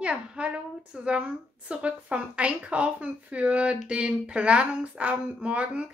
Ja, hallo zusammen zurück vom Einkaufen für den Planungsabend morgen.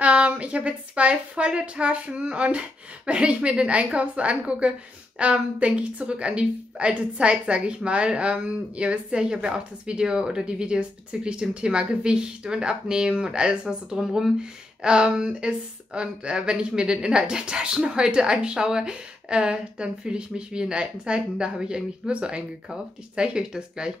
Ähm, ich habe jetzt zwei volle Taschen und wenn ich mir den Einkauf so angucke, ähm, denke ich zurück an die alte Zeit, sage ich mal. Ähm, ihr wisst ja, ich habe ja auch das Video oder die Videos bezüglich dem Thema Gewicht und Abnehmen und alles, was so drumherum ähm, ist. Und äh, wenn ich mir den Inhalt der Taschen heute anschaue, äh, dann fühle ich mich wie in alten Zeiten. Da habe ich eigentlich nur so eingekauft. Ich zeige euch das gleich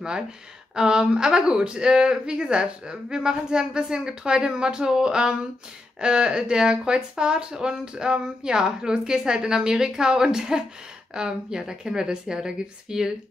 mal. Ähm, aber gut, äh, wie gesagt, wir machen es ja ein bisschen getreu dem Motto ähm, äh, der Kreuzfahrt und ähm, ja, los geht's halt in Amerika und ähm, ja, da kennen wir das ja, da gibt es viel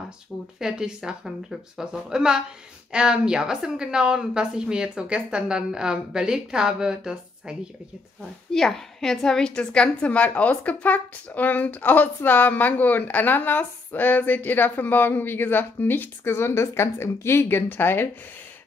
Fastfood, Fertigsachen, Chips, was auch immer. Ähm, ja, was im Genauen was ich mir jetzt so gestern dann ähm, überlegt habe, das zeige ich euch jetzt mal. Ja, jetzt habe ich das Ganze mal ausgepackt und außer Mango und Ananas äh, seht ihr da für morgen, wie gesagt, nichts Gesundes, ganz im Gegenteil.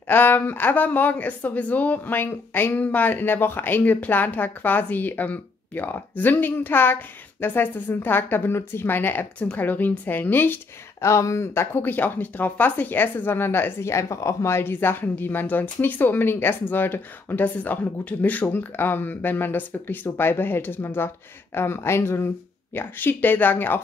Ähm, aber morgen ist sowieso mein einmal in der Woche eingeplanter quasi ähm, ja, sündigen Tag. Das heißt, das ist ein Tag, da benutze ich meine App zum Kalorienzählen nicht. Ähm, da gucke ich auch nicht drauf, was ich esse, sondern da esse ich einfach auch mal die Sachen, die man sonst nicht so unbedingt essen sollte. Und das ist auch eine gute Mischung, ähm, wenn man das wirklich so beibehält, dass man sagt, ähm, ein so ein ja, Cheat Day sagen ja auch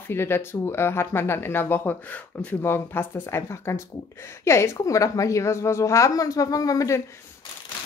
viele dazu, äh, hat man dann in der Woche und für morgen passt das einfach ganz gut. Ja, jetzt gucken wir doch mal hier, was wir so haben. Und zwar fangen wir mit den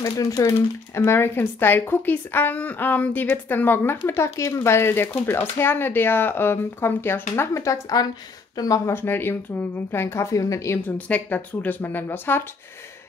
mit den schönen American Style Cookies an. Ähm, die wird es dann morgen Nachmittag geben, weil der Kumpel aus Herne, der ähm, kommt ja schon nachmittags an. Dann machen wir schnell eben so, einen kleinen Kaffee und dann eben so einen Snack dazu, dass man dann was hat.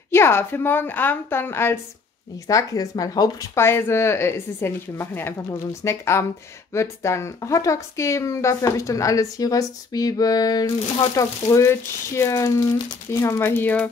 Ja, für morgen Abend dann als, ich sage jetzt mal Hauptspeise, äh, ist es ja nicht, wir machen ja einfach nur so einen Snackabend, wird es dann Hotdogs geben. Dafür habe ich dann alles hier, Röstzwiebeln, Hotdogbrötchen, die haben wir hier.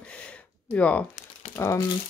Ja, ähm,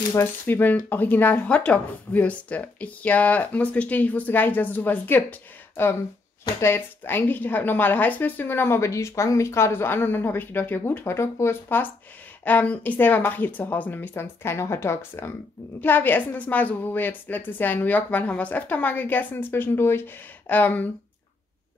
die Röstzwiebeln Original Hotdog-Würste. Ich äh, muss gestehen, ich wusste gar nicht, dass es sowas gibt. Ähm, ich hätte da jetzt eigentlich normale Heißwürstchen genommen, aber die sprangen mich gerade so an und dann habe ich gedacht, ja gut, Hotdog-Wurst passt. Ähm, ich selber mache hier zu Hause nämlich sonst keine Hotdogs. Ähm, klar, wir essen das mal, so wo wir jetzt letztes Jahr in New York waren, haben wir es öfter mal gegessen zwischendurch. Ähm,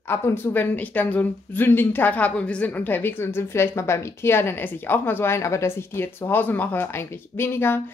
ab und zu, wenn ich dann so einen sündigen Tag habe und wir sind unterwegs und sind vielleicht mal beim Ikea, dann esse ich auch mal so einen, aber dass ich die jetzt zu Hause mache, eigentlich weniger.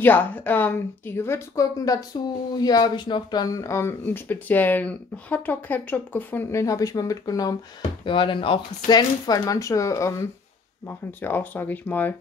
Ja, ähm, die Gewürzgurken dazu. Hier habe ich noch dann ähm, einen speziellen Hotdog-Ketchup gefunden, den habe ich mal mitgenommen. Ja, dann auch Senf, weil manche ähm, machen es ja auch, sage ich mal,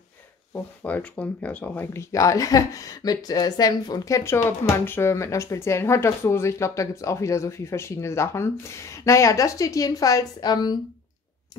oh, falsch rum, ja, ist auch eigentlich egal, mit äh, Senf und Ketchup, manche mit einer speziellen Hotdog-Soße. Ich glaube, da gibt es auch wieder so viele verschiedene Sachen. Naja, das steht jedenfalls ähm,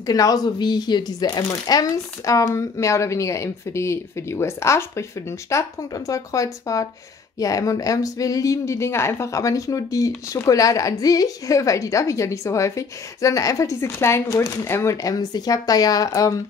Genauso wie hier diese M&M's, ähm, mehr oder weniger eben für die, für die USA, sprich für den Startpunkt unserer Kreuzfahrt. Ja, M&M's, wir lieben die Dinge einfach, aber nicht nur die Schokolade an sich, weil die darf ich ja nicht so häufig, sondern einfach diese kleinen runden M&M's. Ich habe da ja ähm,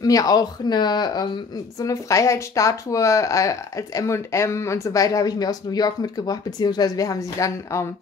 mir auch eine ähm, so eine Freiheitsstatue äh, als M&M und so weiter habe ich mir aus New York mitgebracht, beziehungsweise wir haben sie dann ähm,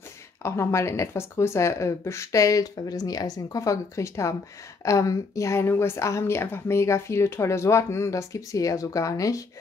auch nochmal in etwas größer äh, bestellt, weil wir das nie alles in den Koffer gekriegt haben. Ähm, ja, in den USA haben die einfach mega viele tolle Sorten. Das gibt es hier ja so gar nicht.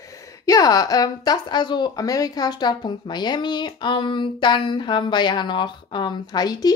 Ja, ähm, das also Amerika, Startpunkt Miami. Ähm, dann haben wir ja noch ähm, Haiti,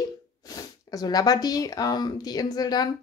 also Labadie, ähm, die Insel dann.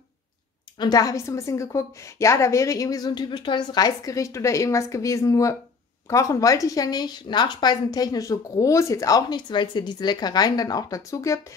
Und da habe ich so ein bisschen geguckt, ja, da wäre irgendwie so ein typisch tolles Reisgericht oder irgendwas gewesen, nur Kochen wollte ich ja nicht. Nachspeisen technisch so groß, jetzt auch nichts, weil es ja diese Leckereien dann auch dazu gibt.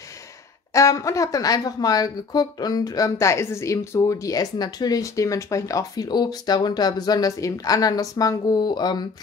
Ähm, und habe dann einfach mal geguckt und ähm, da ist es eben so, die essen natürlich dementsprechend auch viel Obst, darunter besonders eben Ananas, Mango, ähm,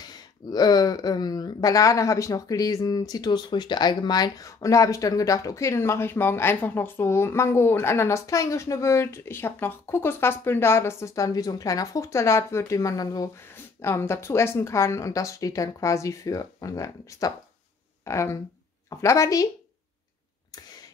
äh, ähm, Banane habe ich noch gelesen, Zitrusfrüchte allgemein. Und da habe ich dann gedacht, okay, dann mache ich morgen einfach noch so Mango und Ananas klein geschnibbelt. Ich habe noch Kokosraspeln da, dass das dann wie so ein kleiner Fruchtsalat wird, den man dann so ähm, dazu essen kann. Und das steht dann quasi für unseren Stop ähm, auf Labadie.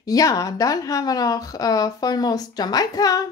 Ja, dann haben wir noch äh, Vollmost Jamaika.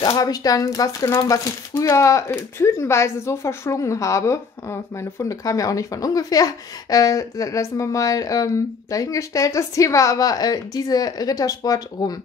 Da habe ich dann was genommen, was ich früher äh, tütenweise so verschlungen habe. Äh, meine Funde kamen ja auch nicht von ungefähr. Äh, lassen wir mal ähm, dahingestellt das Thema, aber äh, diese Rittersport rum.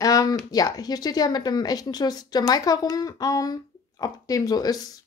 Ähm, ja, hier steht ja mit einem echten Schuss Jamaika rum. Ähm, ob dem so ist,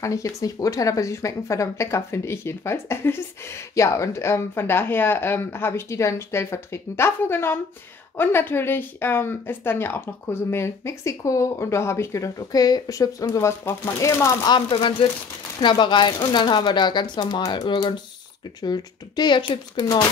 kann ich jetzt nicht beurteilen, aber sie schmecken verdammt lecker, finde ich jedenfalls. ja, und ähm, von daher ähm, habe ich die dann stellvertretend dafür genommen. Und natürlich ähm, ist dann ja auch noch Cozumel Mexiko. Und da habe ich gedacht, okay, Chips und sowas braucht man eh immer am Abend, wenn man sitzt. Knabbereien. Und dann haben wir da ganz normal oder ganz gechillt Tortilla-Chips genommen.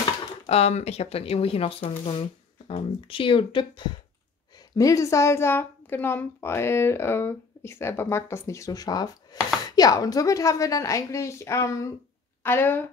Ähm, ich habe dann irgendwie hier noch so, so ein ähm, Chio-Dip milde Salsa genommen, weil äh, ich selber mag das nicht so scharf. Ja, und somit haben wir dann eigentlich ähm, alle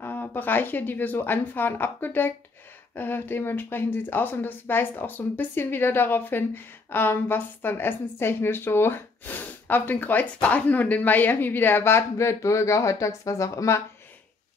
äh, Bereiche, die wir so anfahren, abgedeckt. Äh, dementsprechend sieht es aus und das weist auch so ein bisschen wieder darauf hin, ähm, was dann essenstechnisch so auf den Kreuzfahrten und in Miami wieder erwarten wird. Burger, Hotdogs, was auch immer.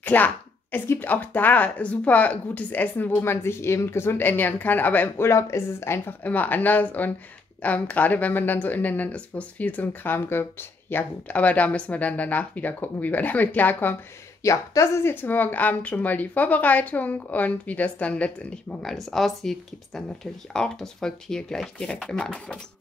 Klar, es gibt auch da super gutes Essen, wo man sich eben gesund ernähren kann, aber im Urlaub ist es einfach immer anders und ähm, gerade wenn man dann so in Ländern ist, wo es viel so ein Kram gibt, ja gut, aber da müssen wir dann danach wieder gucken, wie wir damit klarkommen. Ja, das ist jetzt für morgen Abend schon mal die Vorbereitung und wie das dann letztendlich morgen alles aussieht, gibt es dann natürlich auch. Das folgt hier gleich direkt im Anschluss.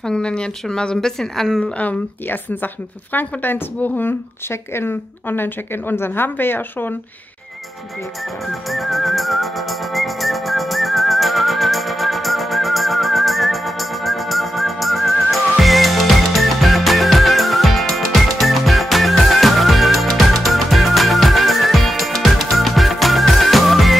Fangen dann jetzt schon mal so ein bisschen an, ähm, die ersten Sachen für Frankfurt einzubuchen. Check-in, Online-Check-in, unseren haben wir ja schon.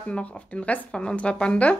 Warten noch auf den Rest von unserer Bande.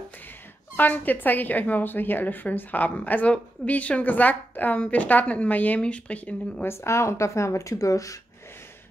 Und jetzt zeige ich euch mal, was wir hier alles Schönes haben. Also, wie schon gesagt, ähm, wir starten in Miami, sprich in den USA. Und dafür haben wir typisch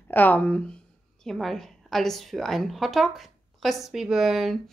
ähm, hier mal alles für einen Hotdog. Röstzwiebeln,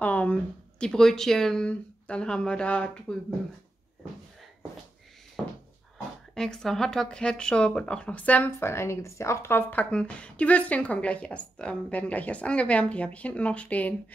ähm, die Brötchen. Dann haben wir da drüben extra Hotdog-Ketchup und auch noch Senf, weil einige das ja auch drauf packen. Die Würstchen kommen gleich erst, ähm, werden gleich erst angewärmt, die habe ich hinten noch stehen.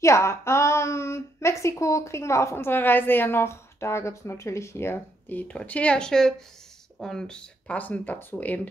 Ja, ähm, Mexiko kriegen wir auf unserer Reise ja noch. Da gibt es natürlich hier die Tortilla-Chips und passend dazu eben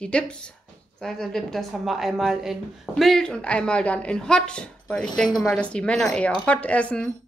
die Dips. Salsa-Dip, das haben wir einmal in mild und einmal dann in hot, weil ich denke mal, dass die Männer eher hot essen.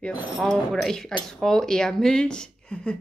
Wir Frauen oder ich als Frau eher mild.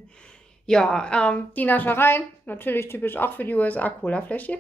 Ja, ähm, die Naschereien, natürlich typisch auch für die USA Cola-Fläschchen.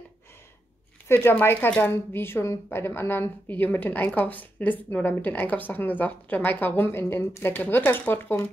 Für Jamaika dann, wie schon bei dem anderen Video mit den Einkaufslisten oder mit den Einkaufssachen gesagt, Jamaika rum in den leckeren Rittersport rum.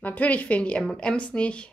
Natürlich fehlen die M&M's nicht.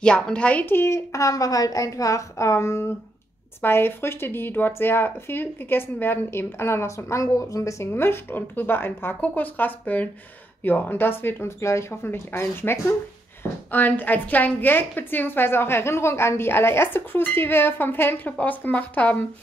Ja, und Haiti haben wir halt einfach ähm, zwei Früchte, die dort sehr viel gegessen werden, eben Ananas und Mango, so ein bisschen gemischt und drüber ein paar Kokosraspeln. Ja, und das wird uns gleich hoffentlich allen schmecken. Und als kleinen Gag bzw. auch Erinnerung an die allererste Cruise, die wir vom Fanclub aus gemacht haben,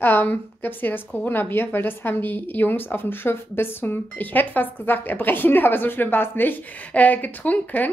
ähm, gibt es hier das Corona-Bier, weil das haben die Jungs auf dem Schiff bis zum, ich hätte fast gesagt, erbrechen, aber so schlimm war es nicht, äh, getrunken.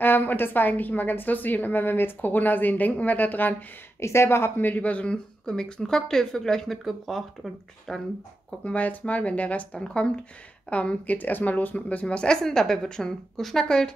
Ähm, und das war eigentlich immer ganz lustig. Und immer wenn wir jetzt Corona sehen, denken wir daran. Ich selber habe mir lieber so einen gemixten Cocktail für gleich mitgebracht. Und dann gucken wir jetzt mal, wenn der Rest dann kommt, ähm, geht es erstmal los mit ein bisschen was essen. Dabei wird schon geschnackelt.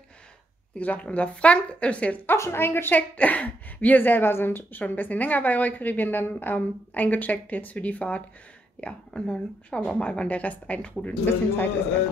Wie gesagt, unser Frank ist jetzt auch schon eingecheckt. Wir selber sind schon ein bisschen länger bei Roy Caribbean dann ähm, eingecheckt jetzt für die Fahrt. Ja, und dann schauen wir mal, wann der Rest eintrudelt. Ein bisschen Zeit ist ja.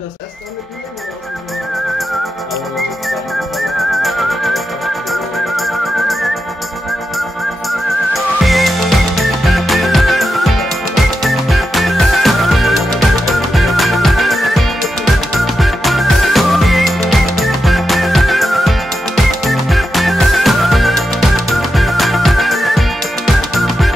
Äh,